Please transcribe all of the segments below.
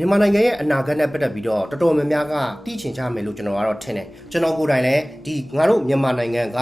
မြန်မာနိုင်ငံရဲ့အနာဂတ်နဲ့ပတ်သက်ပြီးတော့တော်တော်များများကတိချင်ကြမယ်လို့ကျွန်တော်ကတော့ထင်တယ်ကျွန်တော်ကိုယ်တိုင်လည်းဒီငါတို့မြန်မာနိုင်ငံက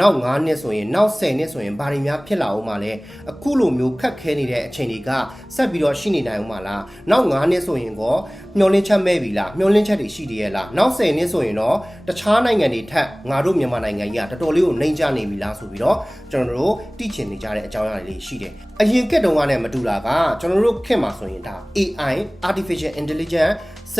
နောက်9နှစ်ဆိုရင်နောက်10နှစ်ဆိုရင်ဘာတွေများဖြစ်လာအောင်မလဲအခုလိုမျိုးခက်ခဲနေတဲ့အချိန်တွေကဆက်ပြီးတော့ရှိနေနိုင်အောင်မလားနောက်9နှစ်ဆိုရင်ကောမျောလင်းချက်မဲ့ပြီလားမျောလင်းချက်တွေရှိသေးရဲ့လားနောက်10နှစ်ဆိုရင်တော့တခြားနိုင်ငံတွေထက်ငါတို့မြန်မာနိုင်ငံကြီးကတော်တော်လေးကိုနှိမ့်ချနေပြီလားဆိုပြီးတော့ကျွန်တော်တို့တိချင်နေကြတဲ့အကြောင်းအရာတွေရှိတယ်အရင်ကက်တုန်းကလည်းမတူတာကကျွန်တော်တို့ခင်မှာဆိုရင်ဒါ AI artificial intelligence စ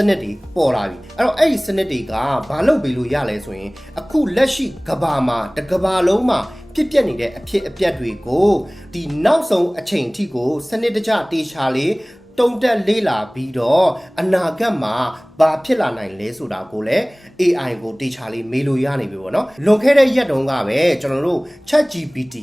နစ်တွေပေါ်လာပြီအဲ့တော့အဲ့ဒီစနစ်တွေကဘာလုပ်ပေးလို့ရလဲဆိုရင်အခုလက်ရှိကဘာမှာတကဘာလုံးမှာဖြစ်ပျက်နေတဲ့အဖြစ်အပျက်တွေကိုဒီနောက်ဆုံးအချိန်အထိကိုစနစ်တကျတေချာလေးတုံတက်လေးလာပြီးတော့အနာဂတ်မှာဘာဖြစ်လာနိုင်လဲဆိုတာကိုလည်း AI ကိုတေချာလေးမေးလို့ရနေပြီပေါ့နော်လွန်ခဲ့တဲ့ရက်တုန်းကပဲကျွန်တော်တို့ ChatGPT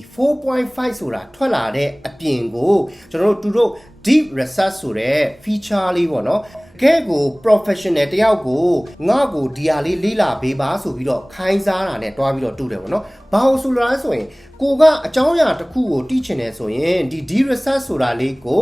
4.5ဆိုတာထွက်လာတဲ့အပြင်ကိုကျွန်တော်တို့သူတို့ deep research ဆိုတဲ့ feature လေးပေါ့နော်ကဲကို professional တယောက်ကိုငါ့ကိုဒီဟာလေးလေးလာပေးပါဆိုပြီးတော့ခိုင်းစားတာနဲ့တွားပြီးတော့တူတယ်ပေါ့နော်ဘာလို့ဆိုလားဆိုရင်ကိုကအကြောင်းအရာတစ်ခုကိုတီးချင်တယ်ဆိုရင်ဒီ deep research ဆိုတာလေးကို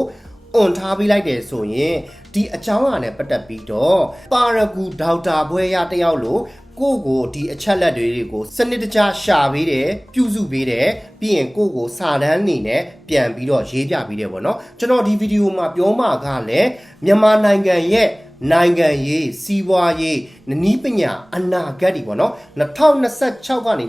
အွန်ထားပေးလိုက်တယ်ဆိုရင်ဒီအကြောင်းအရာနဲ့ပတ်သက်ပြီးတော့ပါရဂူဒေါက်တာဘွဲရတယောက်လို့ ကိုယ့်ကိုဒီအချက်လက်တွေကိုစနစ်တကျရှာပေးတယ်ပြုစုပေးတယ်ပြီးရင်ကိုယ့်ကိုစာတန်းနေနဲ့ပြန်ပြီးတော့ရေးပြပေးတယ်ပေါ့နော်ကျွန်တော်ဒီဗီဒီယိုမှာပြောမှာကလည်းမြန်မာနိုင်ငံရဲ့နိုင်ငံရေးစီးပွားရေးနည်းပညာအနာဂတ်တွေပေါ့နော်2026ကနေ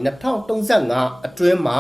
2035အတွင်းမှာ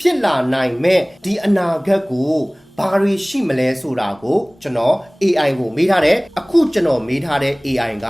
ဖြစ်လာနိုင်မဲ့ဒီအနာဂတ်ကို ဘာတွေရှိမလဲဆိုတာကိုကျွန်တော် AI ကိုမေးထားတယ်အခုကျွန်တော်မေးထားတဲ့ AI က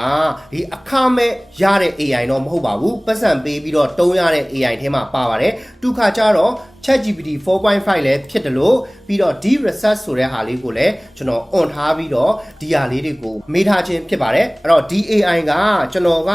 ဒီအခမဲ့ရတဲ့ AI တော့မဟုတ်ပါဘူးပတ်စံပေးပြီးတော့တုံးရတဲ့ AI ထဲမှာပါပါတယ်တူခါကြတော့ ChatGPT 4.5လည်းဖြစ်တယ်လို့ပြီးတော့ deep research ဆိုတဲ့ဟာလေးကိုလည်းကျွန်တော် on ထားပြီးတော့ဒီဟာလေးတွေကိုမေးထားခြင်းဖြစ်ပါတယ်အဲ့တော့ဒီ AI ကကျွန်တော်က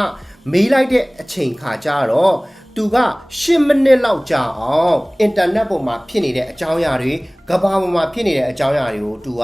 မေးလိုက်တဲ့အချိန်ခါကြတော့ သူက10မိနစ်လောက်ကြာအောင်အင်တာနက်ပေါ်မှာဖြစ်နေတဲ့အကြောင်းအရာတွေကဘာပေါ်မှာဖြစ်နေတဲ့အကြောင်းအရာတွေကိုသူက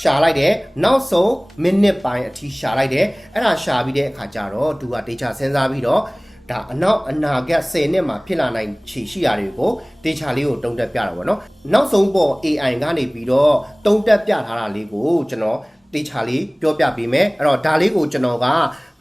ရှာလိုက်တယ်နောက်ဆုံးမိနစ်ပိုင်းအထိရှာလိုက်တယ်အဲ့ဒါရှာပြီးတဲ့အခါကျတော့သူကတေချာစဉ်းစားပြီးတော့ဒါအနောက်အနာဂတ်10နှစ်မှာဖြစ်လာနိုင်ခြေရှိရာတွေကိုတေချာလေးကိုတုံးတက်ပြတာပေါ့နော်နောက်ဆုံးပေါ် AI ကနေပြီးတော့တုံးတက်ပြထားတာလေးကိုကျွန်တော်တေချာလေးပြောပြပေးမယ်အဲ့တော့ဒါလေးကိုကျွန်တော်က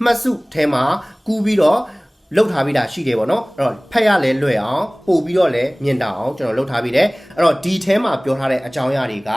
မှတ်စုထဲမှာကူးပြီးတော့ လောက်ထားပြီးတာရှိတယ်ပေါ့နော်အဲ့တော့ဖက်ရလဲလွယ်အောင်ပို့ပြီးတော့လဲမြင်တာအောင်ကျွန်တော်လောက်ထားပြီးတယ်အဲ့တော့ဒီထဲမှာပြောထားတဲ့အကြောင်းအရာတွေက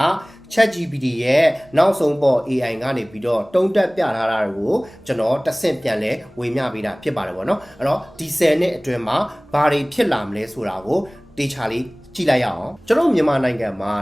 ChatGPT ရဲ့နောက်ဆုံးပေါ် AI ကနေပြီးတော့တုံးတက်ပြထားတာတွေကိုကျွန်တော်တစ်ဆင့်ပြန်လဲဝေမျှပေးတာဖြစ်ပါတယ်ပေါ့နော်အဲ့တော့ဒီ10နှစ်အတွင်းမှာဘာတွေဖြစ်လာမလဲဆိုတာကိုတေချာလေးကြည့်လိုက်ရအောင်ကျွန်တော်မြန်မာနိုင်ငံမှာ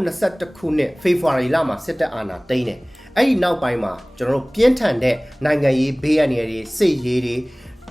2021ခုနှစ်ဖေဖော်ဝါရီလမှာစစ်တပ်အာဏာသိမ်းတယ်အဲ့ဒီနောက်ပိုင်းမှာကျွန်တော်တို့ပြင်းထန်တဲ့နိုင်ငံရေးဘေးအန္တရာယ်တွေစစ်ရေးတွေ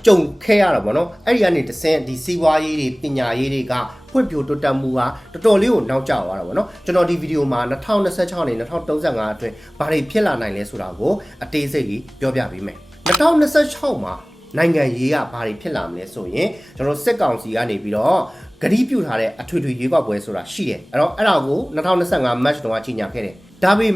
ကြုံခဲ့ရတာပေါ့နော်အဲ့ဒီကနေတဆင့်ဒီစီးပွားရေးတွေပညာရေးတွေကဖွံ့ဖြိုးတိုးတက်မှုကတော်တော်လေးကိုနောက်ကျသွားတာပေါ့နော်ကျွန်တော်ဒီဗီဒီယိုမှာ2026နဲ့2035အတွင်းဘာတွေဖြစ်လာနိုင်လဲဆိုတာကိုအသေးစိတ်လေးပြောပြပေးမယ်2026မှာနိုင်ငံရေးကဘာတွေဖြစ်လာမလဲဆိုရင်ကျွန်တော်စစ်ကောင်စီကနေပြီးတော့ဂရီးပြုတ်ထားတဲ့အထွေထွေရွေးကောက်ပွဲဆိုတာရှိတယ်အဲ့တော့အဲ့ဒါကို2025 match တုန်းကကြီးညာခဲ့တယ် ဒါပေ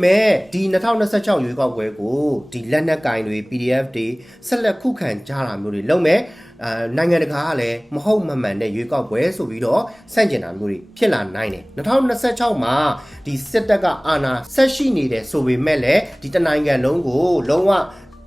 မဲ့ဒီ2026ရွေးကောက်ပွဲကိုဒီလက်နက်ကင်တွေ PDF တွေဆက်လက်ခုခံကြတာမျိုးတွေလုပ်မယ်အဲနိုင်ငံတကာကလည်းမဟုတ်မမှန်တဲ့ရွေးကောက်ပွဲဆိုပြီးတော့ဆန့်ကျင်တာမျိုးတွေဖြစ်လာနိုင်တယ်2026မှာဒီစစ်တပ်ကအာဏာဆက်ရှိနေတယ်ဆိုပေမဲ့လည်းဒီတနိုင်ငံလုံးကိုလုံးဝ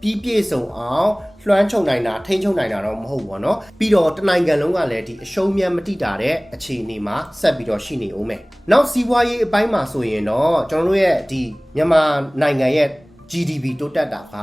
ပြီးပြည့်စုံအောင် လွှမ်းခြုံနိုင်တာထိန်းချုပ်နိုင်တာတော့မဟုတ်ဘူးပေါ့နော်ပြီးတော့တနိုင်ငံလုံးကလည်းဒီအရှုံးမြတ်မတိတာတဲ့အခြေအနေမှာဆက်ပြီးတော့ရှိနေဦးမယ်နောက်စီးပွားရေးအပိုင်းမှာဆိုရင်တော့ကျွန်တော်တို့ရဲ့ဒီမြန်မာနိုင်ငံရဲ့ GDP တိုးတက်တာက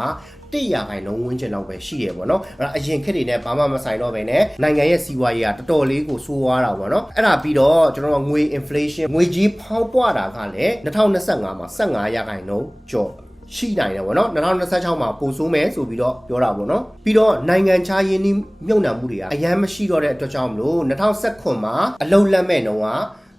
1ရာခိုင်နှုန်းဝန်းကျင်လောက်ပဲရှိရပေါ့နော်အဲ့ဒါအရင်ခက်တွေနဲ့ဘာမှမဆိုင်တော့ပဲねနိုင်ငံရဲ့စီးပွားရေးကတော်တော်လေးကိုဆိုးွားတာပေါ့နော်အဲ့ဒါပြီးတော့ကျွန်တော်ကငွေ inflation ငွေကြီးဖောင်းပွားတာကလည်း2025မှာ15ရာခိုင်နှုန်းကျော် ရှိနိုင်တယ်ဗောနော်2026မှာပိုဆိုးမယ်ဆိုပြီးတော့ပြောတာဗောနော်ပြီးတော့နိုင်ငံခြားရင်းနှီးမြုပ်နှံမှုတွေကအများမရှိတော့တဲ့အတွက်ကြောင့်မလို့2019မှာအလုံလက်မဲ့နှုန်းက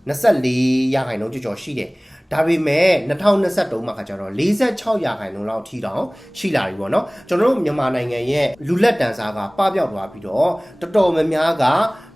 24ရာခိုင်နှုန်းကျော်ကျော်ရှိတယ် ဒါပေမဲ့2023မှာခါကျတော့46ရာခိုင်နှုန်းလောက်ထိတောင်ရှိလာပြီပေါ့နော်ကျွန်တော်တို့မြန်မာနိုင်ငံရဲ့လူလက်တန်းစားကပပျောက်သွားပြီးတော့တော်တော်များများက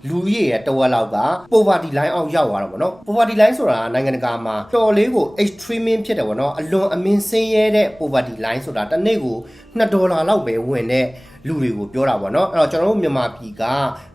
လူကြီးရဲ့တဝက်လောက်က poverty line အောက်ရောက်သွားတာပေါ့နော် poverty line ဆိုတာနိုင်ငံတကာမှာတော်လေးကို extreme ဖြစ်တယ်ပေါ့နော်အလွန်အမင်းဆင်းရဲတဲ့ poverty line ဆိုတာတစ်နေ့ကို2ဒေါ်လာလောက်ပဲဝင်တဲ့လူတွေကိုပြောတာပေါ့နော်အဲ့တော့ကျွန်တော်တို့မြန်မာပြည်က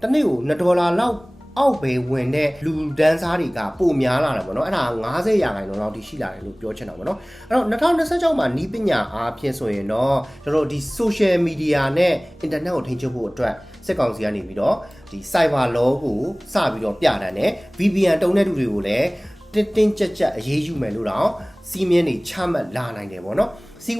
တစ်နေ့ကို2ဒေါ်လာလောက် အောက်ဘေးဝင်တဲ့လူဒန်းစားတွေကပိုများလာတယ်ပေါ့နော်အဲ့ဒါ90ရာခိုင်နှုန်းလောက်ထိရှိလာတယ်လို့ပြောချင်တာပေါ့နော်အဲ့တော့2026မှာနီးပညာအားဖြင့်ဆိုရင်တော့ကျွန်တော်တို့ဒီ social media နဲ့ internet ကိုထိန်းချုပ်ဖို့အတွက်စစ်ကောင်စီကနေပြီးတော့ဒီ cyber law ကိုစပြီးတော့ပြတန်းတယ် VPN တုံးတဲ့လူတွေကိုလည်းတင်းတင်းကြပ်ကြပ်အရေးယူမယ်လို့တော့စီးမြင်းတွေချမှတ်လာနိုင်တယ်ပေါ့နော်စီး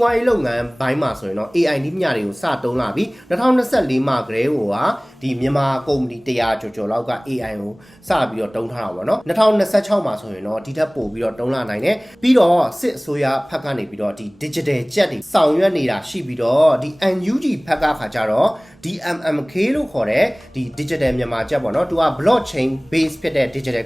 ပွားရေးလုပ်ငန်းဘိုင်းမှာဆိုရင်တော့ AI နည်းပညာတွေကိုစတုံးလာပြီး2024မှာကလေးဟိုကဒီမြန်မာကုမ္ပဏီ100ကျော်ကျော်လောက်က AI ကိုစပြီးတော့တုံးထားတာပေါ့နော်2026မှာဆိုရင်တော့ဒီထက်ပိုပြီးတော့တုံးလာနိုင်တယ်ပြီးတော့စစ်အစိုးရဖက်ကနေပြီးတော့ဒီ digital jet တွေဆောင်ရွက်နေတာရှိပြီးတော့ဒီ NUG ဖက်ကခါကြတော့ DMMK လို့ခေါ်တဲ့ဒီ digital မြန်မာကျပ်ပေါ့နော်သူက blockchain base ဖြစ်တဲ့ digital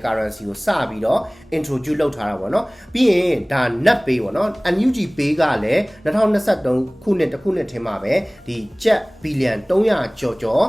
currency ကိုစပြီးတော့ introduce လုပ်ထားတာပေါ့နော်ပြီးရင်ဒါ net pay ပေါ့နော် NUG pay ကလည်း2023ခုနှစ်တစ်ခုနှစ်ထင်မှာပဲဒီကျပ်ဘီလီယံ300ကျော်ကျော်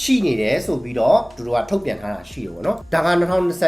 ရှိနေတယ်ဆိုပြီးတော့သူတို့ကထုတ်ပြန်ထားတာရှိတယ်ပေါ့နော်ဒါက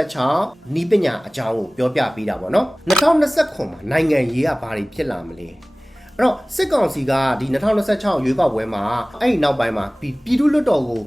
2026နီးပညာအကြောင်းကိုပြောပြပေးတာပေါ့နော်2029မှာနိုင်ငံရေးကဘာတွေဖြစ်လာမလဲအဲ့တော့စစ်ကောင်စီကဒီ2026ရွေးကောက်ပွဲမှာအဲ့ဒီနောက်ပိုင်းမှာပြည်ပြည်သူ့လွတ်တော်ကို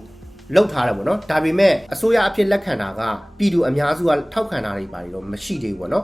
လောက်ထားတယ်ပေါ့နော်ဒါပေမဲ့အစိုးရအဖြစ်လက်ခံတာကပြည်သူအများစုကထောက်ခံတာတွေပါတော့မရှိသေးဘူးပေါ့နော်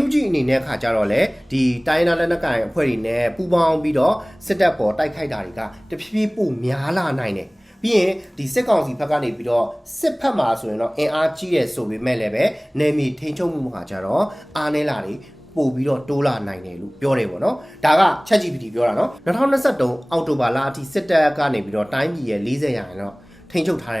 UNG အနေနဲ့ခါကြတော့လေဒီတိုင်းနာလက်နက်ကိုင်အဖွဲ့တွေနဲ့ပူးပေါင်းပြီးတော့စစ်တပ်ပေါ်တိုက်ခိုက်တာတွေကတဖြည်းဖြည်းပိုများလာနိုင်တယ် ပြီးရင်ဒီစစ်ကောင်စီဘက်ကနေပြီးတော့စစ်ဖက်မှာဆိုရင်တော့အင်အားကြီးတယ်ဆိုပေမဲ့လည်းပဲနေမီထိန်းချုပ်မှုမှာကြတော့အားနည်းလာတယ်ပို့ပြီးတော့တိုးလာနိုင်တယ်လို့ပြောတယ်ပေါ့နော်ဒါက ChatGPT ပြောတာနော်2023အောက်တိုဘာလအထိစစ်တပ်ကနေပြီးတော့တိုင်းပြည်ရဲ့40ရာခိုင်နှုန်းထိန်းချုပ်ထားတ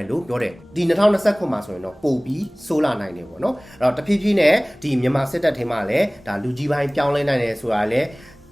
ယ်လို့ပြောတယ်ဒီ2029မှာဆိုရင်တော့ပို့ပြီးဆိုးလာနိုင်တယ်ပေါ့နော်အဲ့တော့တဖြည်းဖြည်းနဲ့ဒီမြန်မာစစ်တပ်ထဲမှာလည်းဒါလူကြီးပိုင်းပြောင်းလဲနိုင်တယ်ဆိုတာလည်း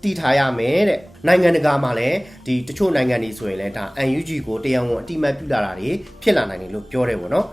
တည်ထားရမယ်တဲ့နိုင်ငံတကာမှာလည်းဒီတချို့နိုင်ငံတွေဆိုရင်လည်းဒါ UNG ကိုတရားဝင်အတိမတ်ပြုလာတာတွေဖြစ်လာနိုင်တယ်လို့ပြောတယ်ပေါ့နော်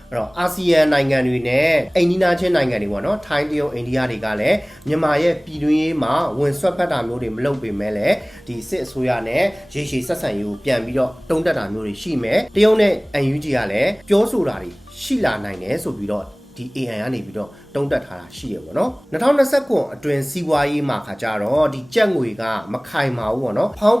အဲ့တော့အာဆီယံနိုင်ငံတွေနဲ့အိန္ဒိယချင်းနိုင်ငံတွေပေါ့နော်ထိုင်းတရုတ်အိန္ဒိယတွေကလည်းမြန်မာရဲ့ပြည်တွင်းရေးမှာဝင်ဆွတ်ဖက်တာမျိုးတွေမလုပ်ပေမဲ့လည်းဒီစစ်အစိုးရနဲ့ရေရှည်ဆက်ဆံရေးကိုပြန်ပြီးတော့တုံးတက်တာမျိုးတွေရှိမယ်တရုတ်နဲ့ UNG ကလည်းပြောဆိုတာတွေရှိလာနိုင်တယ်ဆိုပြီးတော့ဒီ AI ကနေပြီးတော့ တုံးတက်ထားတာရှိရပေါ့နော်2029အတွင်းစီးပွားရေးမှာခါကြတော့ဒီကြက်ငွေကမခိုင်ပါဘူးပေါ့နော်ဖောင်း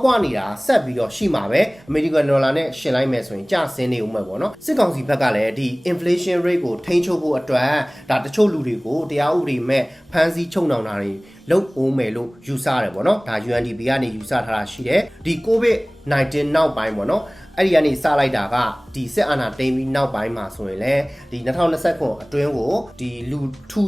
ပွားနေတာဆက်ပြီးတော့ရှိမှာပဲအမေရိကန်ဒေါ်လာနဲ့ရှင်လိုက်မယ်ဆိုရင်ကျဆင်းနေဦးမှာပေါ့နော်စစ်ကောင်စီဘက်ကလည်းဒီ inflation rate ကိုထိန်းချုပ်ဖို့အတွက်ဒါတချို့လူတွေကိုတရားဥပဒေမဲ့ဖမ်းဆီးချုပ်နှောင်တာတွေလုပ်အောင်မယ်လို့ယူဆရတယ်ပေါ့နော်ဒါ UNDP ကနေယူဆထားတာရှိတယ်ဒီ COVID 19နောက်ပိုင်းပေါ့နော် အဲ့ဒီကနေစလိုက်တာကဒီစစ်အာဏာသိမ်းပြီးနောက်ပိုင်းမှာဆိုရင်လည်းဒီ2029အတွင်းကိုဒီလူထု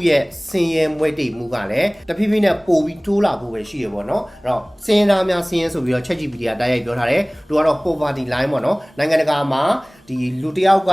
ရဲ့စင်ရဲမွဲတေမှုကလည်းတဖြည်းဖြည်းနဲ့ပိုပြီးတိုးလာဖို့ပဲရှိရပေါ့နော်အဲ့တော့စင်ရသားများစင်ရဲဆိုပြီးတော့ ChatGPT ကတိုက်ရိုက်ပြောထားတယ်သူကတော့ poverty line ပေါ့နော်နိုင်ငံတကာမှာဒီလူတစ်ယောက်က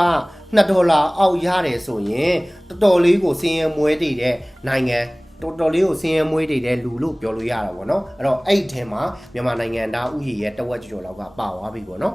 2ဒေါ်လာအောက်ရတယ်ဆိုရင်တော်တော်လေးကိုစင်ရဲမွဲတေတဲ့နိုင်ငံတော်တော်လေးကိုစင်းရဲမွေးနေတဲ့လူလို့ပြောလို့ရတာပေါ့နော်အဲ့တော့အဲ့ဒီအထဲမှာမြန်မာနိုင်ငံသားဥယျာဉ်ရဲ့တဝက်ကျော်လောက်ကပါသွားပြီပေါ့နော်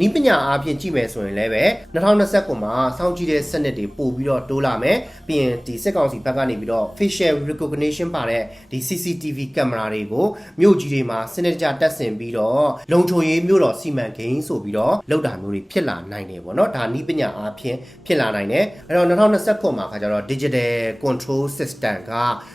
နီးပညာအားဖြင့်ကြည့်မယ်ဆိုရင်လည်းပဲ2029မှာစောင့်ကြည့်တဲ့စနစ်တွေပို့ပြီးတော့တိုးလာမယ်ပြီးရင်ဒီစစ်ကောင်စီဘက်ကနေပြီးတော့ facial recognition ပါတဲ့ဒီ CCTV ကင်မရာတွေကိုမြို့ကြီးတွေမှာစနစ်တကျတက်ဆင်ပြီးတော့လုံခြုံရေးမြို့တော်စီမံကိန်းဆိုပြီးတော့လောက်တာမျိုးတွေဖြစ်လာနိုင်တယ်ပေါ့နော်ဒါနီးပညာအားဖြင့်ဖြစ်လာနိုင်တယ်အဲ့တော့2029မှာခါကျတော့ digital control system က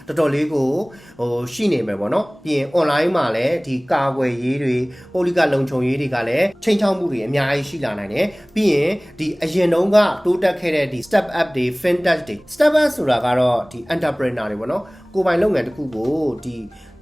တော်တော်လေးကိုဟိုရှိနေမယ်ပေါ့နော်ပြီးရင် online မှာလည်းဒီကာကွယ်ရေးတွေပိုလီကလုံခြုံရေးတွေကလည်းချိန်ချောက်မှုတွေအများကြီးရှိလာနိုင်တယ်ပြီးရင်ဒီအရင်တုန်းကတိုးတက်ခဲ့တဲ့ဒီ step up တွေ fintech တွေ step up ဆိုတာကတော့ဒီ entrepreneur တွေပေါ့နော်ကိုယ်ပိုင်လုပ်ငန်းတစ်ခုကိုဒီ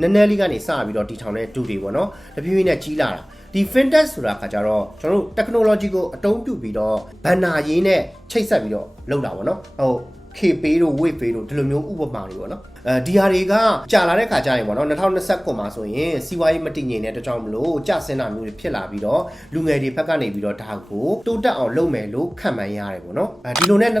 နည်းနည်းလေးကနေစပြီးတော့တီထောင်တဲ့တူတွေပေါ့နော်တဖြည်းဖြည်းနဲ့ကြီးလာတာဒီ fintech ဆိုတာခါကြတော့ကျွန်တော်တို့ technology ကိုအသုံးပြုပြီးတော့ဘဏ္ဍာရေးနဲ့ချိတ်ဆက်ပြီးတော့လုပ်တာပေါ့နော်ဟို K ပေးတို့ weight ပေးတို့ဒီလိုမျိုးဥပမာတွေပေါ့နော်အဲဒီဟာတွေကကြာလာတဲ့ခါကျရင်ပေါ့နော်2029မှာဆိုရင်စီးပွားရေးမတည်ငြိမ်တဲ့တကြောင်မလို့ကျဆင်းတာမျိုးတွေဖြစ်လာပြီးတော့လူငယ်တွေဘက်ကနေပြီးတော့ဒါကိုတိုးတက်အောင်လုပ်မယ်လို့ခံမှန်းရတယ်ပေါ့နော်အဲဒီလိုနဲ့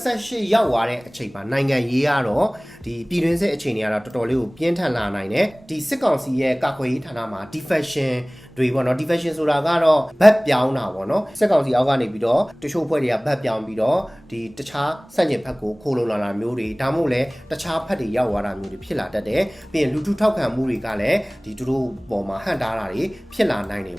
2028ရောက်သွားတဲ့အချိန်မှာနိုင်ငံရေးကတော့ဒီပြည်တွင်းစစ်အခြေအနေကတော့တော်တော်လေးကိုပြင်းထန်လာနိုင်တယ်ဒီစစ်ကောင်စီရဲ့ကာကွယ်ရေးဌာနမှာ defection တွေပေါ့နော် defection ဆိုတာကတော့ဘက်ပြောင်းတာပေါ့နော်စစ်ကောင်စီအောက်ကနေပြီးတော့တချို့ဖွဲ့တွေကဘက်ပြောင်းပြီးတော့ ဒီတခြားဆန့်ကျင်ဘက်ကိုခိုးလုံလာတာမျိုးတွေဒါမှမဟုတ်လည်းတခြားဘက်တွေရောက်သွားတာမျိုးတွေဖြစ်လာတတ်တယ်ပြီးရင်လူထုထောက်ခံမှုတွေကလည်းဒီသူတို့ပေါ်မှာဟန်တားတာတွေဖြစ်လာနိုင်တယ်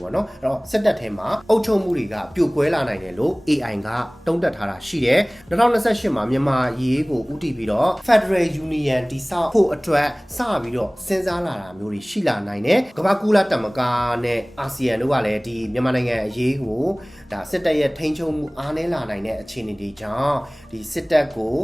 ပေါ့နော်အဲ့တော့စစ်တပ်ထဲမှာအုပ်ချုပ်မှုတွေကပြိုကွဲလာနိုင်တယ်လို့ AI ကတုံးတက်ထားတာရှိတယ်2028မှာမြန်မာရေးကိုဥတည်ပြီးတော့ Federal Union တိဆောက်ဖို့အတွက်စပြီးတော့စဉ်းစားလာတာမျိုးတွေရှိလာနိုင်တယ်ကမ္ဘာကူလာတမကာနဲ့အာဆီယံတို့ကလည်းဒီမြန်မာနိုင်ငံအရေးကိုဒါစစ်တပ်ရဲ့ထိန်းချုပ်မှုအားနည်းလာနိုင်တဲ့အခြေအနေတွေကြောင့်ဒီစစ်တပ်ကို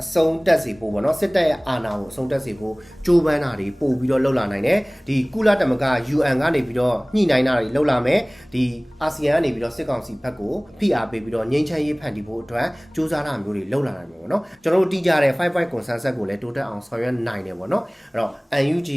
အဆုံးတက်စေဖို့ပေါ့နော်စစ်တပ်ရဲ့အာဏာကိုအဆုံးတက်စေဖို့ကြိုးပမ်းတာတွေပို့ပြီးတော့လှုပ်လာနိုင်တယ်ဒီကုလတမက UN ကနေပြီးတော့ညှိနှိုင်းတာတွေလှုပ်လာမယ်ဒီအာဆီယံကနေပြီးတော့စစ်ကောင်စီဘက်ကိုဖိအားပေးပြီးတော့ငြိမ်းချမ်းရေးဖန်တီးဖို့အတွက်စူးစမ်းတာမျိုးတွေလှုပ်လာနိုင်တယ်ပေါ့နော်ကျွန်တော်တို့တီးကြတဲ့55 consensus ကိုလည်းတိုးတက်အောင်ဆောင်ရွက်နိုင်တယ်ပေါ့နော်အဲ့တော့ UNG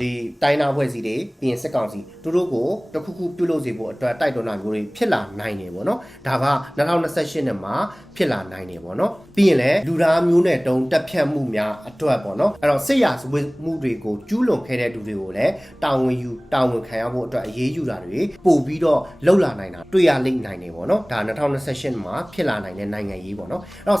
ဒီတိုင်းနာဖွဲ့စည်းတွေပြီးရင်စစ်ကောင်စီသူတို့ကိုတခုခုပြုလုပ်စေဖို့အတွက်တိုက်တွန်းတာမျိုးတွေဖြစ်လာနိုင်တယ်ပေါ့နော်ဒါက2028နှစ်မှာဖြစ်လာနိုင်တယ်ပေါ့နော်ပြီးရင်လည်းလူသားမျိုးနဲ့တုံတက်ဖြတ်မှုများအတွက်ပေါ့နော်အဲ့တော့စစ်ရာဇဝတ်မှုတွေကိုကျူးလွန်ခဲ့တဲ့သူတွေကိုလည်းတာဝန်ယူတာဝန်ခံရဖို့အတွက်အရေးယူတာတွေပို့ပြီးတော့လှုပ်လာနိုင်တာတွေ့ရလိမ့်နိုင်တယ်ပေါ့နော်ဒါ2028မှာဖြစ်လာနိုင်တဲ့နိုင်ငံရေးပေါ့နော်အဲ့တော့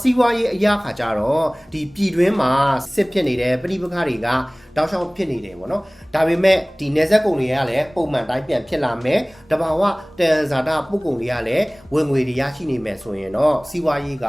စီးပွားရေးအရာခါကြတော့ဒီပြည်တွင်းမှာစစ်ဖြစ်နေတဲ့ပြည်ပခါတွေက တောက်ချောင်းဖြစ်နေတယ်ပေါ့နော်ဒါပေမဲ့ဒီနေဆက်ကုံတွေကလည်းပုံမှန်တိုင်းပြန်ဖြစ်လာမယ်တဘာဝတန်ဇာတာပုတ်ကုံတွေကလည်းဝင်ငွေတွေရရှိနေမယ်ဆိုရင်တော့စီးပွားရေးက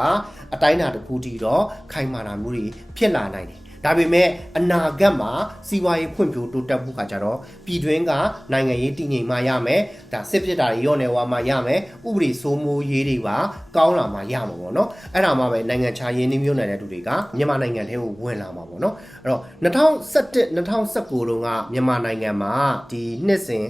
အတိုင်းအတာတစ်ခုတည်းတော့ခိုင်မာတာမျိုးတွေဖြစ်လာနိုင်တယ် ဒါပေမဲ့အနာဂတ်မှာစီးပွားရေးဖွံ့ဖြိုးတိုးတက်ဖို့ကကြတော့ပြည်တွင်းကနိုင်ငံရေးတည်ငြိမ်မှရမယ်ဒါစစ်ဖြစ်တာတွေရော့နေဝါမှရမယ်ဥပဒေစိုးမိုးရေးတွေပါကောင်းလာမှရမှာပေါ့နော်အဲ့ဒါမှပဲနိုင်ငံခြားရင်းနှီးမြှုပ်နှံတဲ့သူတွေကမြန်မာနိုင်ငံထဲကိုဝင်လာမှာပေါ့နော်အဲ့တော့2017 2019တုန်းကမြန်မာနိုင်ငံမှာဒီနှစ်စဉ်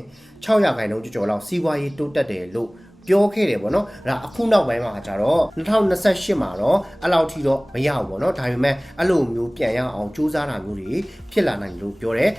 6ရာခိုင်နှုန်းကျော်ကျော်လောက်စီးပွားရေးတိုးတက်တယ်လို့ ပြောခဲ့တယ်ပေါ့နော်အဲ့ဒါအခုနောက်ပိုင်းမှာကြတော့2028မှာတော့အဲ့လောက်ထိတော့မရဘူးပေါ့နော်ဒါပေမဲ့အဲ့လိုမျိုးပြန်ရအောင်စူးစမ်းတာမျိုးတွေဖြစ်လာနိုင်လို့ပြောတယ်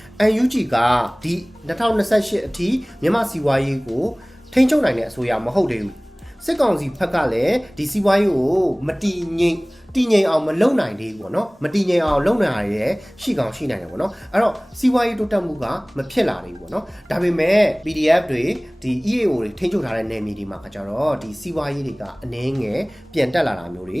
UNG ကဒီ2028အထိမြန်မာစီးပွားရေးကိုထိန်းချုပ်နိုင်တဲ့အစိုးရမဟုတ်သေးဘူး စစ်ကောင်စီဘက်ကလည်းဒီစီးပွားရေးကိုမတီငိမ့်တည်ငြိမ်အောင်မလုပ်နိုင်သေးဘူးပေါ့နော်မတည်ငြိမ်အောင်လုပ်နိုင်ရတဲ့ရှိကောင်ရှိနိုင်တယ်ပေါ့နော်အဲ့တော့စီးပွားရေးတိုးတက်မှုကမဖြစ်လာသေးဘူးပေါ့နော်ဒါပေမဲ့ PDF တွေဒီ EAO တွေထိန်းချုပ်ထားတဲ့နယ်မြေတွေမှာကကြတော့ဒီစီးပွားရေးတွေကအနည်းငယ်ပြန်တက်လာတာမျိုးတွေ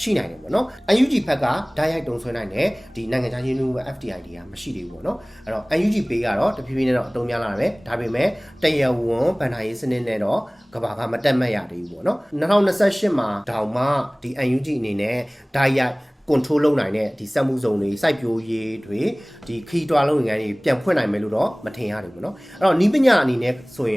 ရှိနိုင်တယ်ပေါ့နော် UNG ဘက်ကဓာတ်ရိုက်တုံဆွဲနိုင်တယ်ဒီနိုင်ငံခြားရင်းနှီးမှု FDI တွေကမရှိသေးဘူးပေါ့နော်အဲ့တော့ UNG ပေးကတော့တဖြည်းဖြည်းနဲ့တော့အတုံးများလာတယ်ဒါပေမဲ့တရားဝင်ဗန်နာရေးစနစ်နဲ့တော့ ကဘာကမတက်မှတ်ရသေးဘူးပေါ့နော်2028မှာတောင်မှဒီ UNG အနေနဲ့ဓာတ်ရိုက် control လုပ်နိုင်တဲ့ဒီစက်မှုစုံတွေစိုက်ပျိုးရေးတွေဒီခီးတွားလုပ်ငန်းတွေပြန်ဖွင့်နိုင်မယ်လို့တော့မထင်ရတယ်ပေါ့နော်အဲ့တော့နီးပညာအနေနဲ့ဆိုရ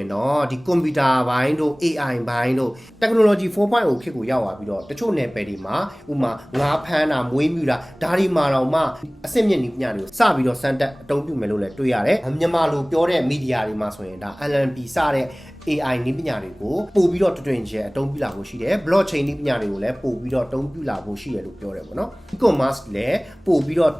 င်တော့ဒီကွန်ပျူတာဘိုင်းတို့ AI ဘိုင်းတို့ technology 4.0ခေတ်ကိုရောက်သွားပြီးတော့တချို့နယ်ပယ်တွေမှာဥမာငါးဖမ်းတာမွေးမြူတာဒါတွေမှာတော့မှအစစ်မြင့်နီးပညာတွေကိုစပြီးတော့စမ်းတက်အသုံးပြုမယ်လို့လည်းတွေ့ရတယ်မြန်မာလိုပြောတဲ့မီဒီယာတွေမှာဆိုရင်ဒါ LNP စတဲ့ AI နည်းပညာတွေကိုပို့ပြီးတော့တွင်ကျဲအသုံးပြုလာဖို့ရှိတယ် blockchain နည်းပညာတွေကိုလည်းပို့ပြီးတော့အသုံးပြုလာဖို့ရှိတယ်လို့ပြောတယ်ပေါ့နော် e-commerce လည်းပို့ပြီးတော့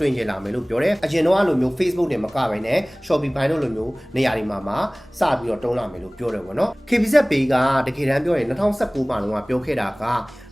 တွင်ကျဲလာမယ်လို့ပြောတယ်အရင်တော့အဲ့လိုမျိုး Facebook တွေမကဘဲနဲ့ Shopify တို့လိုမျိုးနေရာတွေမှာမှစပြီးတော့တုံးလာမယ်လို့ပြောတယ်ပေါ့နော် KBZ Pay ကတကယ်တမ်းပြောရင်2019မှာတော့ပြောခဲ့တာက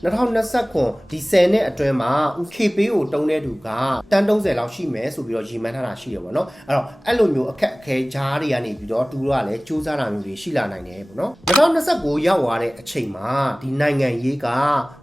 2029ဒီ10နှစ်အတွင်းမှာ KP ကိုတုံးတဲ့သူကတန်း30လောက်ရှိမယ်ဆိုပြီးတော့ရည်မှန်းထားတာရှိတယ်ပေါ့နော်အဲ့တော့အဲ့လိုမျိုးအခက်အခဲဂျားတွေကနေပြီးတော့သူတို့ကလည်းစူးစမ်းတာမျိုးတွေရှိလာနိုင်တယ်ပေါ့နော်2029ရောက်သွားတဲ့အချိန်မှာဒီနိုင်ငံရေးက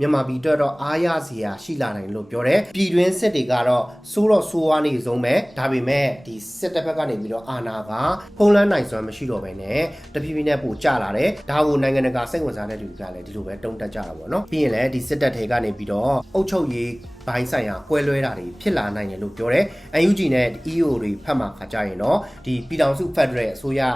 မြန်မာပြည်အတွက်တော့အားရစရာရှိလာနိုင်လို့ပြောတယ်ပြည်တွင်းစစ်တွေကတော့စိုးတော့စိုးဝါးနေဆုံးပဲဒါပေမဲ့ဒီစစ်တပ်ဘက်ကနေပြီးတော့အာဏာကဖုံးလန်းနိုင်စွမ်းမရှိတော့ဘဲနဲ့တဖြည်းဖြည်းနဲ့ပိုကျလာတယ်ဒါကိုနိုင်ငံတကာစိတ်ဝင်စားတဲ့လူတွေကလည်းဒီလိုပဲတုံးတက်ကြတာပေါ့နော်ပြီးရင်လည်းဒီစစ်တပ်တွေကနေပြီးတော့အုပ်ချုပ်ရေးဘိုင်းဆိုင်ရာကွဲလွဲတာတွေဖြစ်လာနိုင်တယ်လို့ပြောတယ်။ UNG နဲ့ EO တွေဖတ်မှာခါကြရင်တော့ဒီပြည်ထောင်စုဖက်ဒရယ်အစိုးရ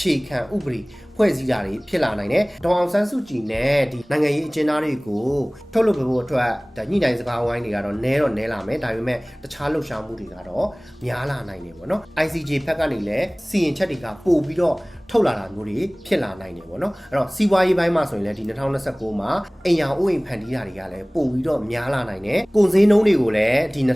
ခြေခံဥပဒေဖွဲ့စည်းတာတွေဖြစ်လာနိုင်တယ်။ဒေါအောင်ဆန်းစုကြည်နဲ့ဒီနိုင်ငံရေးအကျဉ်းသားတွေကိုထုတ်လုပ်ပေးဖို့အတွက်ဒါညှိနှိုင်းစကားဝိုင်းတွေကတော့နဲတော့နဲလာမယ်။ဒါပေမဲ့တခြားလှုပ်ရှားမှုတွေကတော့များလာနိုင်တယ်ပေါ့နော်။ ICJ ဖက်ကနေလည်းစီရင်ချက်တွေကပို့ပြီးတော့ ထုတ်လာတာမျိုးတွေဖြစ်လာနိုင်တယ်ပေါ့နော်အဲ့တော့စီးပွားရေးပိုင်းမှာဆိုရင်လည်းဒီ2029မှာအိမ်ယာဥအိမ်ဖန်တီးတာတွေကလည်းပို့ပြီးတော့များလာနိုင်တယ်ကုန်စည်နှုန်းတွေကိုလည်းဒီ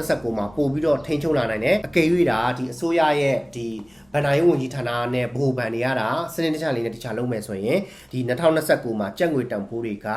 2029မှာပို့ပြီးတော့ထိန်းချုပ်လာနိုင်တယ်အကယ်၍ဒါဒီအစိုးရရဲ့ဒီဗန်နာရေးဝန်ကြီးဌာနနဲ့ဗဟိုဘဏ်တွေရတာစနစ်တကျလေးနဲ့တခြားလုံးမယ်ဆိုရင်ဒီ2029မှာကြက်ငွေတန်ဖိုးတွေက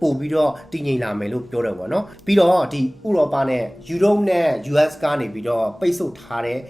ပို့ပြီးတော့တည်ငြိမ်လာမယ်လို့ပြောတယ်ပေါ့နော်ပြီးတော့ဒီဥရောပနဲ့ယူရိုပနဲ့ US ကနေပြီးတော့ပိတ်ဆို့ထားတဲ့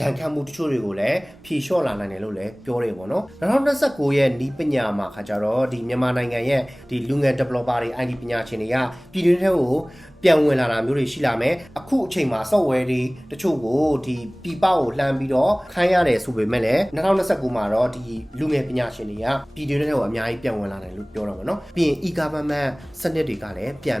ဒဏ်ခတ်မှုတချို့တွေကိုလည်းဖြေလျှော့လာနိုင်တယ်လို့လည်းပြောတယ်ပေါ့နော်2029ရဲ့နီးပညာမှာခါကြတော့ဒီမြန်မာနိုင်ငံရဲ့ဒီလူငယ် developer တွေ IT ပညာရှင်တွေကပြည်တွင်းထဲကို ပြန်ဝင်လာတာမျိုးတွေရှိလာမယ်အခုအချိန်မှာ software တွေတချို့ကိုဒီပြပကိုလှမ်းပြီးတော့ခိုင်းရတယ်ဆိုပေမဲ့လည်း2029မှာတော့ဒီလူငယ်ပညာရှင်တွေကပြည်တွင်းထဲကိုအများကြီးပြန်ဝင်လာတယ်လို့ပြောတော့ဗောနော်ပြီးရင် e-government စနစ်တွေကလည်းပြန်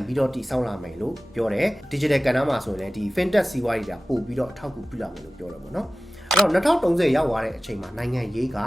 ပြီးတော့တည်ဆောက်လာမယ်လို့ပြောတယ် digital ကဏ္ဍမှာဆိုရင်လည်းဒီ fintech စီးပွားရေးတွေကပို့ပြီးတော့အထောက်အကူပြုလာမယ်လို့ပြောတော့ဗောနော်အဲ့တော့2030ရောက်သွားတဲ့အချိန်မှာနိုင်ငံရေးက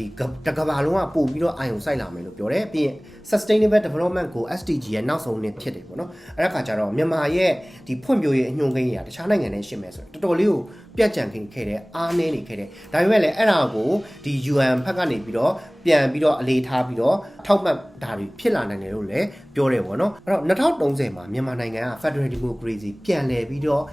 ဒီတကဘာလုံးကပို့ပြီးတော့အာရုံစိုက်လာမယ်လို့ပြောတယ်ပြီးရင် sustainable development ကို SDG ရဲ့နောက်ဆုံးနှစ်ဖြစ်တယ်ပေါ့နော်အဲ့ဒါခါကျတော့မြန်မာရဲ့ဒီဖွံ့ဖြိုးရေးအညွှန်းကိန်းတွေကတခြားနိုင်ငံနဲ့ရှင်းမယ်ဆိုတော့တော်တော်လေးကိုပြတ်ကြံခင်ခဲ့တယ်အားနည်းနေခဲ့တယ်ဒါပေမဲ့လည်းအဲ့ဒါကိုဒီ UN ဘက်ကနေပြီးတော့ပြန်ပြီးတော့အလေးထားပြီးတော့ထောက်မှတ်တာတွေဖြစ်လာနိုင်တယ်လို့လည်းပြောတယ်ပေါ့နော်အဲ့တော့2030မှာမြန်မာနိုင်ငံက Federal Democracy ပြန်လည်ပြီးတော့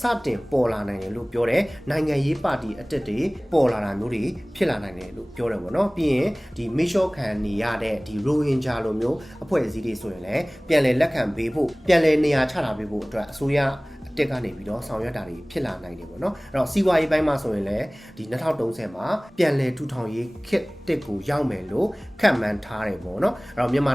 စတင်ပေါ်လာနိုင်တယ်လို့ပြောတယ်နိုင်ငံရေးပါတီအတက်တွေပေါ်လာတာမျိုးတွေဖြစ်လာနိုင်တယ်လို့ပြောတယ်ပေါ့နော်ပြီးရင်ဒီမေရှော့ခံနေရတဲ့ဒီ Rohingya လိုမျိုးအဖွဲ့အစည်းတွေဆိုရင်လည်းပြန်လည်လက်ခံပေးဖို့ပြန်လည်နေရာချထားပေးဖို့အတွက်အစိုးရအ တက်ကနေပြီးတော့ဆောင်ရွက်တာတွေဖြစ်လာနိုင်တယ်ပေါ့နော်အဲ့တော့စီးပွားရေးပိုင်းမှာဆိုရင်လည်းဒီ2030မှာပြန်လည်ထူထောင်ရေးခစ်တက်ကိုရောက်မယ်လို့ခန့်မှန်းထားတယ်ပေါ့နော်အဲ့တော့မြန်မာ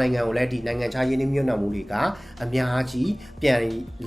နိုင်ငံကိုလည်းဒီနိုင်ငံခြားရင်းနှီးမြှုပ်နှံမှုတွေကအများကြီးပြန်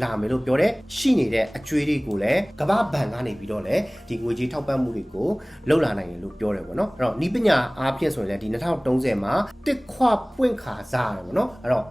လာမယ်လို့ပြောတယ်ရှိနေတဲ့အကျွေးတွေကိုလည်းကမ္ဘာဘဏ်ကနေပြီးတော့လည်းဒီငွေကြေးထောက်ပံ့မှုတွေကိုလှုပ်လာနိုင်တယ်လို့ပြောတယ်ပေါ့နော်အဲ့တော့ဤပညာအားဖြင့်ဆိုရင်လည်းဒီ2030မှာတစ်ခွပွင့်ခါစားတယ်ပေါ့နော်အဲ့တော့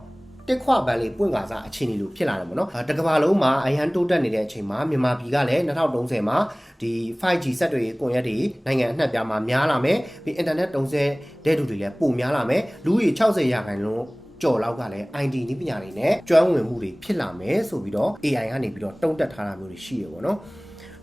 တက်ခွပန်းလေးပွင့်ကားစားအခြေအနေလိုဖြစ်လာတယ်ပေါ့နော်တကဘာလုံးမှာအရန်တိုးတက်နေတဲ့အချိန်မှာမြန်မာပြည်ကလည်း2030မှာဒီ 5G စက်တွေကွန်ရက်တွေနိုင်ငံအနှံ့ပြားမှာများလာမယ်ပြီး internet တုံးဆဲတဲ့သူတွေလည်းပိုများလာမယ်လူကြီး60ရာခိုင်နှုန်းကြော်လောက်ကလည်း ID နည်းပညာတွေနဲ့ကျွမ်းဝင်မှုတွေဖြစ်လာမယ်ဆိုပြီးတော့ AI ကနေပြီးတော့တုံးတက်ထားတာမျိုးတွေရှိရပေါ့နော်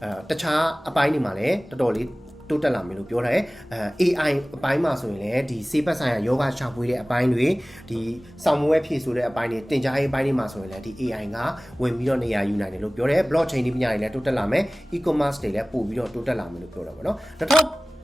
အဲတခြားအပိုင်းတွေမှာလည်းတော်တော်လေး တိုးတက်လာမယ်လို့ပြောတယ်အဲ AI အပိုင်းမှာဆိုရင်လည်းဒီစေပတ်ဆိုင်ရာယောဂရှာဖွေတဲ့အပိုင်းတွေဒီစောင့်မွေးဖြည့်ဆိုတဲ့အပိုင်းတွေတင် जा ရေးအပိုင်းတွေမှာဆိုရင်လည်းဒီ AI ကဝင်ပြီးတော့နေရာယူနိုင်တယ်လို့ပြောတယ် blockchain ဒီပညာတွေလည်းတိုးတက်လာမယ် e-commerce တွေလည်းပို့ပြီးတော့တိုးတက်လာမယ်လို့ပြောတာပေါ့နော်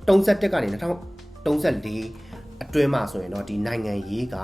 2031ကနေ2034အတွင်းမှာဆိုရင်တော့ဒီနိုင်ငံရေးက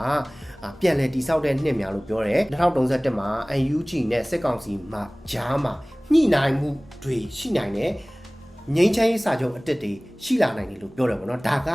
ပြန်လည်တိဆောက်တဲ့နှစ်များလို့ပြောတယ်2031မှာ UNG နဲ့စစ်ကောင်စီမှာဂျားမှာညှိနှိုင်းမှုတွေရှိနိုင်တယ် ငိမ့်ချမ်းရေးစာချုပ်အတက်တွေရှိလာနိုင်တယ်လို့ပြောတယ်ပေါ့နော်ဒါက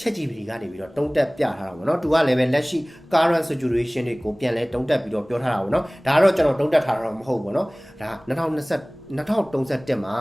ချက်ကြည့်ပြီးကနေပြီးတော့တုံးတက်ပြထားတာပေါ့နော်သူကလည်းပဲလက်ရှိ current situation တွေကိုပြန်လဲတုံးတက်ပြီးတော့ပြောထားတာပေါ့နော်ဒါကတော့ကျွန်တော်တုံးတက်ထားတာတော့မဟုတ်ဘူးပေါ့နော်ဒါ2020 2031မှာ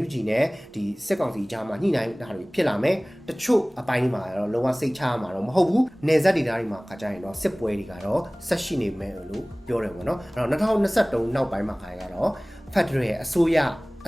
UNG နဲ့ဒီစစ်ကောင်စီကြားမှာညှိနှိုင်းတာတွေဖြစ်လာမယ်တချို့အပိုင်းတွေမှာတော့လုံးဝစိတ်ချရမှာတော့မဟုတ်ဘူးနေဆက်ဒေတာတွေမှာခါကြရင်တော့စစ်ပွဲတွေကတော့ဆက်ရှိနေမယ်လို့ပြောတယ်ပေါ့နော်အဲ့တော့2023နောက်ပိုင်းမှာခါရတော့ Federal ရဲ့အစိုးရ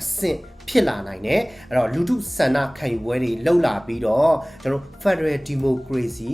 အဆင့် ဖြစ်လာနိုင်တယ်အဲ့တော့လူထုဆန္ဒခံယူပွဲတွေလှုပ်လာပြီးတော့ကျွန်တော် Federal Democracy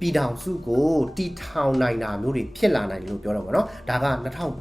ပြည်ထောင်စုကိုတီထောင်နိုင်တာမျိုးတွေဖြစ်လာနိုင်တယ်လို့ပြောတော့ဗောနော်ဒါက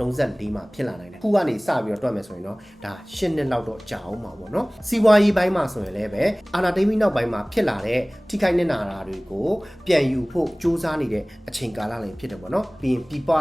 2034မှာဖြစ်လာနိုင်တယ်ခုကနေစပြီးတော့တွက်မယ်ဆိုရင်တော့ဒါ10နှစ်လောက်တော့ကြာအောင်မှာဗောနော်စီးပွားရေးပိုင်းမှာဆိုရင်လည်းပဲအာနာတိမိနောက်ပိုင်းမှာဖြစ်လာတဲ့ထိခိုက်နေနာတာတွေကိုပြန်ယူဖို့စ조사နေတဲ့အချိန်ကာလလည်းဖြစ်တယ်ဗောနော်ပြီးရင်ပြပ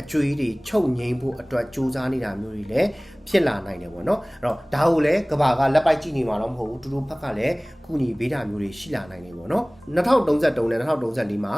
အကျွေးတွေချုပ်ငိမ့်ဖို့အတွက်စ조사နေတာမျိုးတွေလည်း ဖြစ်လာနိုင်တယ်ပေါ့နော်အဲ့တော့ဒါကိုလည်းကဘာကလက်ပိုက်ကြည့်နေမှာတော့မဟုတ်ဘူးတူတူဖက်ကလည်းကုညီပေးတာမျိုးတွေရှိလာနိုင်တယ်ပေါ့နော်2033နဲ့2034မှာ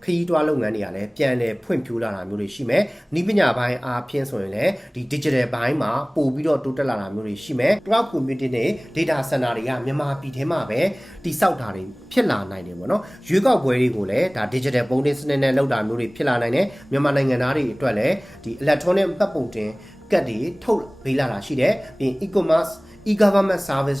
ခရီးတွားလုပ်ငန်းတွေကလည်းပြန်လည်ဖွံ့ဖြိုးလာတာမျိုးတွေရှိမယ်နီးပညာပိုင်းအားဖြင့်ဆိုရင်လည်းဒီ digital ဘိုင်းမှာပို့ပြီးတော့တိုးတက်လာတာမျိုးတွေရှိမယ် cloud computing နဲ့ data center တွေကမြန်မာပြည်ထဲမှာပဲတိစောက်တာတွေဖြစ်လာနိုင်တယ်ပေါ့နော်ရွေးကောက်ပွဲတွေကိုလည်းဒါ digital ပုံတင်စနစ်နဲ့လုပ်တာမျိုးတွေဖြစ်လာနိုင်တယ်မြန်မာနိုင်ငံသားတွေအတွက်လည်းဒီ electronic မှတ်ပုံတင် ကတ်တွေထုတ်ပေးလာတာရှိတယ်ပြီး e-commerce e-government service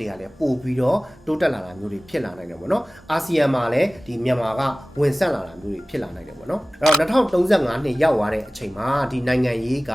တွေကလည်းပို့ပြီးတော့တိုးတက်လာတာမျိုးတွေဖြစ်လာနိုင်တယ်ပေါ့နော်အာဆီယံမှာလည်းဒီမြန်မာကဝင်ဆက်လာတာမျိုးတွေဖြစ်လာနိုင်တယ်ပေါ့နော်အဲ့တော့2035နှစ်ရောက်သွားတဲ့အချိန်မှာဒီနိုင်ငံရေးက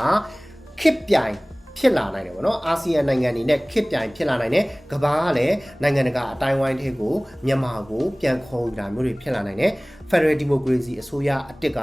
ခစ်ပြိုင်ဖြစ်လာနိုင်တယ်ပေါ့နော်အာဆီယံနိုင်ငံတွေနဲ့ခစ်ပြိုင်ဖြစ်လာနိုင်တယ်ကဘာကလည်းနိုင်ငံတကာအတိုင်းဝိုင်းထဲကိုမြန်မာကိုပြန်ခေါ်ယူတာမျိုးတွေဖြစ်လာနိုင်တယ် Federal Democracy အစိုးရအစ်စ်က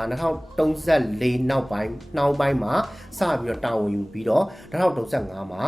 2034နောက်ပိုင်းနှောင်းပိုင်းမှာစပြီးတော့တာဝန်ယူပြီးတော့2035မှာ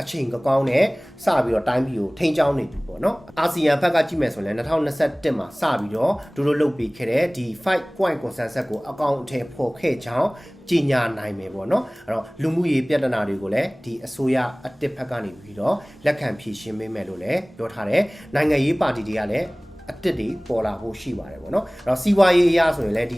အချိန်ကောင်းနဲ့စပြီးတော့တိုင်းပြည်ကိုထိန်းချောင်းနေပြီပေါ့နော်အာဆီယံဘက်ကကြည့်မယ်ဆိုရင်2021မှာစပြီးတော့ဒုတို့လုပ်ပြီးခဲ့တဲ့ဒီ5 point consensus ကိုအကောင့်အထည်ဖော်ခဲ့ကြောင်းကြီးညာနိုင်မယ်ပေါ့နော်အဲ့တော့လူမှုရေးပြဿနာတွေကိုလည်းဒီအစိုးရအတစ်ဖက်ကနေပြီးတော့လက်ခံဖြေရှင်းပေးမယ်လို့လည်းပြောထားတယ်နိုင်ငံရေးပါတီတွေကလည်း အတစ်တွေပေါ်လာဖို့ရှိပါတယ်ပေါ့နော်အဲ့တော့စီးပွားရေးအရဆိုရင်လည်းဒီ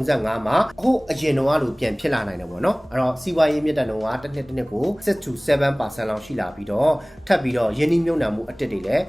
2035မှာအခုအရင်တော့လို့ပြန်ဖြစ်လာနိုင်တယ်ပေါ့နော်အဲ့တော့စီးပွားရေးမြင့်တက်နှုန်းကတစ်နှစ်တစ်နှစ်ကို6 to 7%လောက်ရှိလာပြီးတော့ထပ်ပြီးတော့ယင်းနှိမ့်မြုံနှံမှုအတစ်တွေလည်း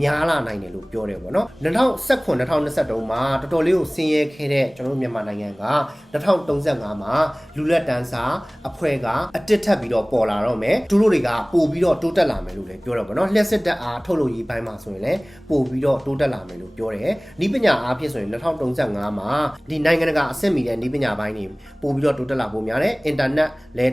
များလာနိုင်တယ်လို့ပြောတယ်ပေါ့နော်2019 2023မှာတော်တော်လေးကိုဆင်းရဲခဲ့တဲ့ကျွန်တော်တို့မြန်မာနိုင်ငံက2035မှာလူလက်တန်းစာအဖွဲ့ကအတစ်ထပ်ပြီးတော့ပေါ်လာတော့မယ်သူတို့တွေကပို့ပြီးတော့တိုးတက်လာမယ်လို့လည်းပြောတော့ပေါ့နော်လျှက်စစ်တက်အားထုတ်လို့ရေးပိုင်းမှာဆိုရင်လည်းပို့ပြီးတော့တိုးတက်လာမယ်လို့ပြောတယ်ဤပညာအားဖြင့်ဆိုရင်2035မှာဒီနိုင်ငံတကာအဆင့်မီတဲ့ဤပညာပိုင်းတွေပို့ပြီးတော့တိုးတက်လာဖို့များတယ်အင်တာနက်လည်း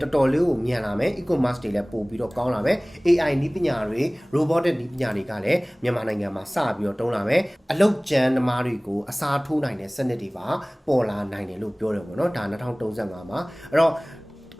တော်တော်လေးကိုမြန်လာမယ် e-commerce တွေလည်းပို့ပြီးတော့ကောင်းလာမယ် AI ဤပညာတွေ robotic ဤပညာတွေကလည်းမြန်မာနိုင်ငံမှာစပြီးတော့တုံးလာမယ်အလုတ်ကျန်းသမားတွေကိုအစားထိုးနိုင်တဲ့စနစ်တွေပါပေါ်လာနိုင်တယ်လို့ပြောတယ်ပေါ့နော်ဒါ2035မှာအဲ့တော့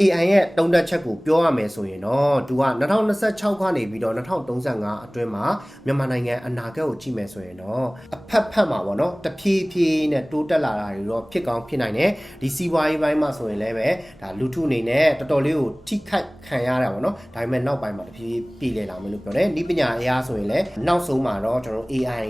AI ရဲ့တုံးတက်ချက်ကိုပြောရမယ်ဆိုရင်တော့သူက2026ကနေပြီးတော့2035အတွင်းမှာမြန်မာနိုင်ငံအနာဂတ်ကိုကြည့်မယ်ဆိုရင်တော့အဖက်ဖက်မှာပေါ့နော်တဖြည်းဖြည်းနဲ့တိုးတက်လာတာတွေတော့ဖြစ်ကောင်းဖြစ်နိုင်တယ်ဒီစီးပွားရေးပိုင်းမှာဆိုရင်လည်းပဲဒါလူထုအနေနဲ့တော်တော်လေးကိုထိခိုက်ခံရတာပေါ့နော်ဒါပေမဲ့နောက်ပိုင်းမှာတဖြည်းဖြည်းပြည်လည်လာမယ်လို့ပြောတယ်ဤပညာအရာဆိုရင်လည်းနောက်ဆုံးမှာတော့ကျွန်တော်တို့ AI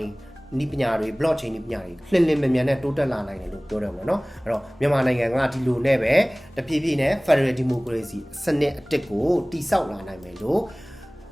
နိပညာတွေ blockchain နိပညာတွေလှင်လင်းမြန်မြန်နဲ့တိုးတက်လာနိုင်တယ်လို့ပြောတယ်ပေါ့နော်အဲ့တော့မြန်မာနိုင်ငံကဒီလိုနဲ့ပဲတဖြည်းဖြည်းနဲ့ Federal Democracy စနစ်အတစ်ကိုတိဆောက်လာနိုင်မယ်လို့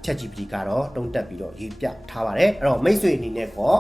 ChatGPT ကတော့တုံးတက်ပြီးတော့ရေးပြထားပါတယ်အဲ့တော့မိတ်ဆွေအနေနဲ့ကော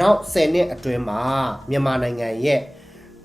နောက်10နှစ်အတွင်းမှာမြန်မာနိုင်ငံရဲ့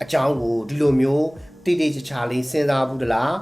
အကြောင်းကိုဒီလိုမျိုးတိတိကျကျလေးစဉ်းစားဘူးတလား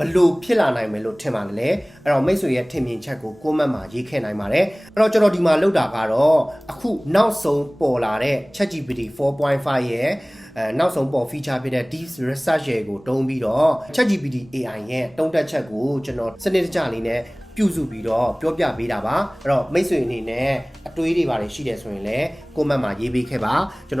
ဘလို့ဖြစ်လာနိုင်မယ်လို့ထင်ပါလဲအဲ့တော့မိတ်ဆွေရဲ့ထင်မြင်ချက်ကိုကိုမတ်မှာရေးခဲ့နိုင်ပါတယ်အဲ့တော့ကျွန်တော်ဒီမှာလောက်တာကတော့အခုနောက်ဆုံးပေါ်လာတဲ့ ChatGPT 4.5ရဲ့အဲနောက်ဆုံးပေါ် feature ဖြစ်တဲ့ deep research ရဲ့ကိုတုံးပြီးတော့ ChatGPT AI ရဲ့တုံးတက်ချက်ကိုကျွန်တော်စနစ်တကျလေးနဲ့ ပြုစုပြီးတော့ပြောပြပေးတာပါအဲ့တော့မိတ်ဆွေအနေနဲ့အတွေးတွေပါတယ်ရှိတယ်ဆိုရင်လည်းကိုမတ်မှာရေးပေးခဲ့ပါကျွန်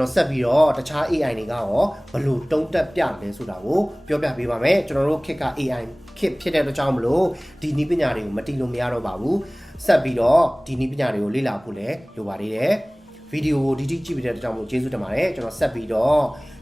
တော်ဆက်ပြီးတော့တခြား AI တွေကရောဘယ်လို့တုံးတက်ပြလဲဆိုတာကိုပြောပြပေးပါမယ်ကျွန်တော်တို့ခက်က AI ခစ်ဖြစ်တဲ့အတွက်ကြောင့်မလို့ဒီနည်းပညာတွေကိုမတီးလို့မရတော့ပါဘူးဆက်ပြီးတော့ဒီနည်းပညာတွေကိုလေ့လာဖို့လည်းလိုပါသေးတယ်ဗီဒီယိုကိုဒီတိကြည့်ပြီးတဲ့အတွက်ကြောင့်မို့ကျေးဇူးတင်ပါတယ်ကျွန်တော်ဆက်ပြီးတော့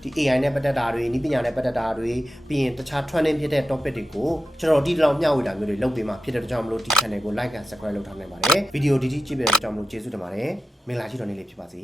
ဒီ AI နဲ့ပတ်သက်တာတွေနည်းပညာနဲ့ပတ်သက်တာတွေပြီးရင်တခြား trending ဖြစ်တဲ့ topic တွေကိုကျွန်တော်ဒီတလောင်မျှဝေတာမျိုးတွေလုပ်ပေးမှာဖြစ်တဲ့အတွက်ကြောင့်မလို့ဒီ channel ကို like and subscribe လုပ်ထားနိုင်ပါတယ်ဗီဒီယိုဒီတိကြည့်ပြီးတဲ့အတွက်ကြောင့်မို့ကျေးဇူးတင်ပါတယ်မင်္ဂလာရှိတော်နေ့လေးဖြစ်ပါစေ